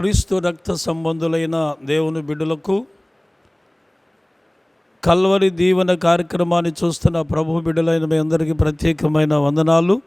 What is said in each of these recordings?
క్రీస్తు రక్త సంబంధులైన దేవుని బిడ్డలకు కల్వరి దీవెన కార్యక్రమాన్ని చూస్తున్న ప్రభు బిడ్డలైన మీ అందరికీ ప్రత్యేకమైన వందనాలు.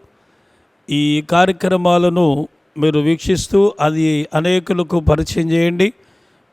ఈ కార్యక్రమాలను మీరు వీక్షిస్తూ అది అనేకులకు పరిచయం చేయండి.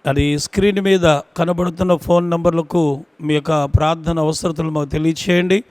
అది స్క్రీన్ మీద కనబడుతున్న ఫోన్ నంబర్లకు మీ యొక్క ప్రార్థన అవసరతలు మాకు తెలియచేయండి.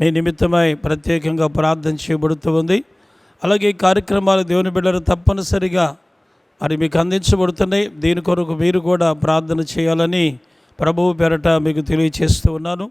మీ నిమిత్తమై ప్రత్యేకంగా ప్రార్థన చేయబడుతుంది అలాగే ఈ కార్యక్రమాలు దేవుని బిడ్డలు తప్పనిసరిగా అది మీకు అందించబడుతున్నాయి. దీని కొరకు మీరు కూడా ప్రార్థన చేయాలని ప్రభువు పేరట మీకు తెలియచేస్తూ ఉన్నాను.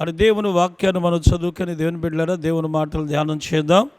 మరి దేవుని వాక్యాన్ని మనం చదువుకొని దేవుని బిడ్డలారా దేవుని మాటలు ధ్యానం చేద్దాం.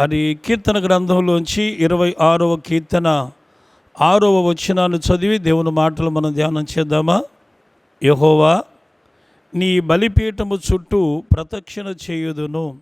అది కీర్తన గ్రంథంలోంచి ఇరవై ఆరవ కీర్తన ఆరవ వచనాన్ని చదివి దేవుని మాటలు మనం ధ్యానం చేద్దామా? యహోవా నీ బలిపీఠము చుట్టూ ప్రదక్షిణ చేయుదును.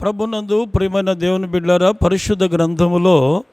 ప్రభునందు ప్రియమైన దేవుని బిడ్డారా పరిశుద్ధ గ్రంథములో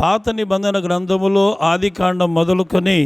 పాత నిబంధన గ్రంథములో ఆదికాండం మొదలుకొని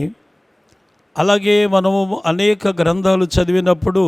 అలాగే మనము అనేక గ్రంథాలు చదివినప్పుడు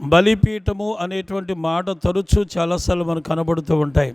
బలిపీఠము అనేటువంటి మాట తరచూ చాలాసార్లు మనకు కనబడుతూ ఉంటాయి.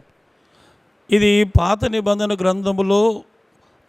ఇది పాత నిబంధన గ్రంథములో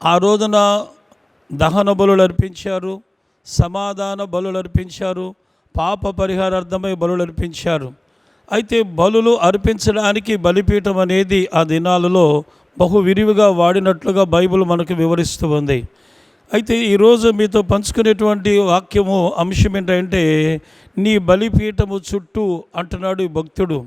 ఆ రోజున దహన బలులు అర్పించారు సమాధాన బలులు అర్పించారు పాప పరిహారార్థమై బలులు అర్పించారు. అయితే బలులు అర్పించడానికి బలిపీఠం అనేది ఆ దినాలలో బహు విరివిగా వాడినట్లుగా బైబిల్ మనకు వివరిస్తూ ఉంది. అయితే ఈరోజు మీతో పంచుకునేటువంటి వాక్యము అంశం ఏంటంటే నీ బలిపీఠము చుట్టూ అంటున్నాడు ఈ భక్తుడు.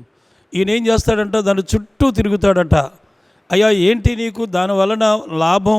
ఈయన ఏం చేస్తాడంట? దాని చుట్టూ తిరుగుతాడట. అయ్యా ఏంటి నీకు? దాని వలన లాభం?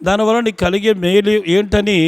దానివల్ల నీకు కలిగే మేలు ఏంటని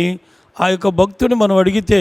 ఆ యొక్క భక్తుని మనం అడిగితే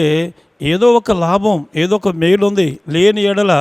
ఏదో ఒక లాభం ఏదో ఒక మేలు ఉంది లేని ఎడల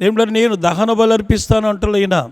దేవుడు నేను దహన బలర్పిస్తాను అర్పిస్తాను అంటలేనా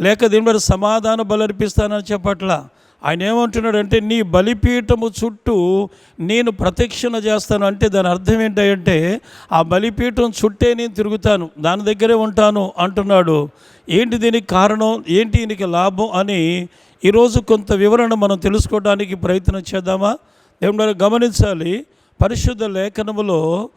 లేక దేవుడు సమాధాన బలర్పిస్తానని చెప్పట్ల చెప్పట్లా. ఆయన ఏమంటున్నాడంటే నీ బలిపీఠము చుట్టూ నేను ప్రతిక్షణ చేస్తాను. అంటే దాని అర్థం ఏంటంటే ఆ బలిపీఠం చుట్టే నేను తిరుగుతాను దాని దగ్గరే ఉంటాను అంటున్నాడు. ఏంటి దీనికి కారణం? ఏంటి దీనికి లాభం అని ఈరోజు కొంత వివరణ మనం తెలుసుకోవడానికి ప్రయత్నం చేద్దామా? దేవుడు గమనించాలి. పరిశుద్ధ లేఖనములో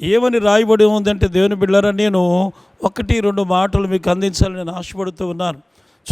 ఏమని రాయబడి ఉందంటే దేవుని బిళ్ళారా నేను ఒకటి రెండు మాటలు మీకు అందించాలని నేను ఆశపడుతూ ఉన్నాను.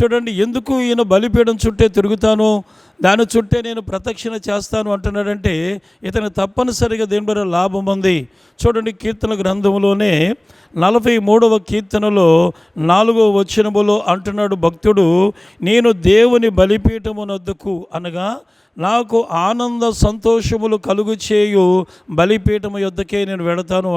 చూడండి ఎందుకు ఈయన బలిపీడం చుట్టే తిరుగుతాను? దాని చుట్టే నేను ప్రదక్షిణ చేస్తాను అంటున్నాడంటే ఇతను తప్పనిసరిగా దేని ద్వారా లాభం ఉంది? చూడండి కీర్తన గ్రంథంలోనే నలభై మూడవ కీర్తనలో నాలుగవ వచనములో అంటున్నాడు భక్తుడు నేను దేవుని బలిపీఠమునొద్దకు అనగా నాకు ఆనంద సంతోషములు కలుగు చేయు బలిపీఠము యొద్దకే నేను వెళతాను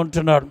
అంటున్నాడు.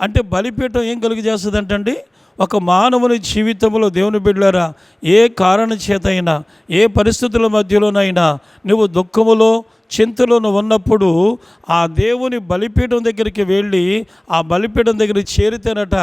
అంటే బలిపీఠం ఏం కలుగు చేస్తుందంటండి? ఒక మానవుని జీవితంలో దేవుని బిడ్డలారా ఏ కారణ చేతైనా ఏ పరిస్థితుల మధ్యలోనైనా నువ్వు దుఃఖములో చింతలోను ఉన్నప్పుడు ఆ దేవుని బలిపీఠం దగ్గరికి వెళ్ళి ఆ బలిపీఠం దగ్గరికి చేరితేనట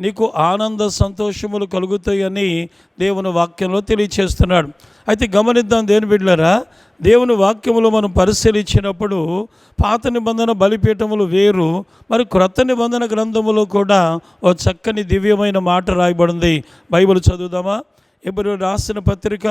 నీకు ఆనంద సంతోషములు కలుగుతాయని దేవుని వాక్యంలో తెలియచేస్తున్నాడు. అయితే గమనిద్దాం దేని బిడ్డలారా దేవుని వాక్యములు మనం పరిశీలించినప్పుడు పాత నిబంధన బలిపీఠములు వేరు మరి క్రొత్త నిబంధన గ్రంథములో కూడా ఓ చక్కని దివ్యమైన మాట రాయబడింది. బైబిల్ చదువుదామా? ఇప్పుడు రాసిన పత్రిక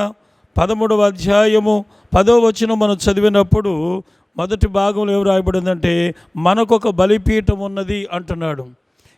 పదమూడవ అధ్యాయము పదో వచనం మనం చదివినప్పుడు మొదటి భాగంలో ఏం రాయబడిందంటే మనకొక బలిపీఠం ఉన్నది అంటున్నాడు.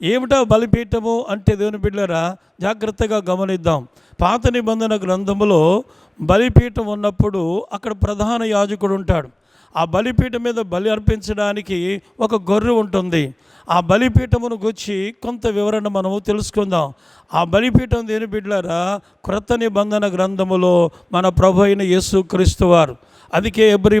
ఏమిటా బలిపీఠము అంటే దేవుని బిడ్డరా జాగ్రత్తగా గమనిద్దాం. పాత నిబంధన గ్రంథములో బలిపీఠం ఉన్నప్పుడు అక్కడ ప్రధాన యాజకుడు ఉంటాడు. ఆ బలిపీఠం మీద బలి అర్పించడానికి ఒక గొర్రె ఉంటుంది. ఆ బలిపీఠమును గుచ్చి కొంత వివరణ మనము తెలుసుకుందాం. ఆ బలిపీఠం దేని బిడ్డలారా క్రొత్త నిబంధన గ్రంథములో మన ప్రభు అయిన యేసు క్రీస్తు వారు. అందుకే ఎబ్రి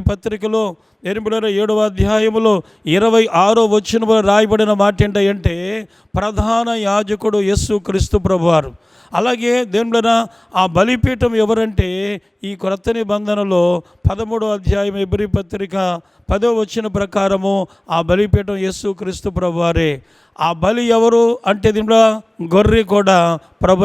పత్రికలో ఎనిమిదవ ఏడవ అధ్యాయములో ఇరవై ఆరో వచ్చిన రాయబడిన మాట ఏంటంటే ప్రధాన యాజకుడు యస్సు క్రీస్తు ప్రభువారు. అలాగే దేవుడన ఆ బలిపీఠం ఎవరంటే ఈ క్రొత్త నిబంధనలో పదమూడో అధ్యాయం ఎబ్రి పత్రిక పదో వచ్చిన ప్రకారము ఆ బలిపీఠం యస్సు క్రీస్తు ప్రభువారే. ఆ బలి ఎవరు అంటే దీంట్లో గొర్రె కూడా ప్రభు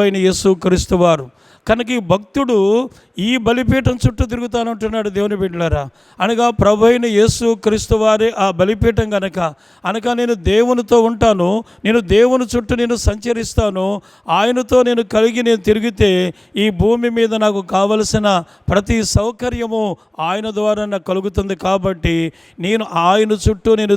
అయిన యస్సు క్రీస్తు వారు. కనుక ఈ భక్తుడు ఈ బలిపీఠం చుట్టూ తిరుగుతానంటున్నాడు దేవుని బిడ్డలారా. అనగా ప్రభు అయిన యేసు క్రీస్తు వారి ఆ బలిపీఠం కనుక అనగా నేను దేవునితో ఉంటాను నేను దేవుని చుట్టూ నేను సంచరిస్తాను ఆయనతో నేను కలిగి నేను తిరిగితే ఈ భూమి మీద నాకు కావలసిన ప్రతి సౌకర్యము ఆయన ద్వారా నాకు కలుగుతుంది కాబట్టి నేను ఆయన చుట్టూ నేను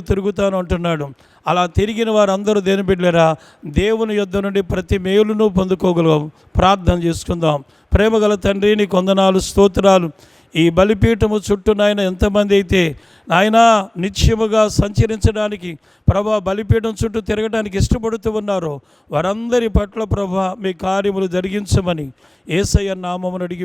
తిరుగుతాను అంటున్నాడు. అలా తిరిగిన వారందరూ దేని బిడ్డలేరా? దేవుని యొద్ద నుండి ప్రతి మేలును పొందుకోగలవు. ప్రార్థన చేసుకుందాం. ప్రేమగల తండ్రి నీ కొందనాలు స్తోత్రాలు. ఈ బలిపీఠము చుట్టూ నాయన ఎంతమంది అయితే నాయన నిత్యముగా సంచరించడానికి ప్రభా బలిపీఠం చుట్టూ తిరగడానికి ఇష్టపడుతూ ఉన్నారో వారందరి పట్ల ప్రభా మీ కార్యములు జరిగించమని ఏసయ్య నామమును అడిగి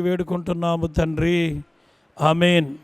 వేడుకుంటున్నాము తండ్రి. ఆమెన్.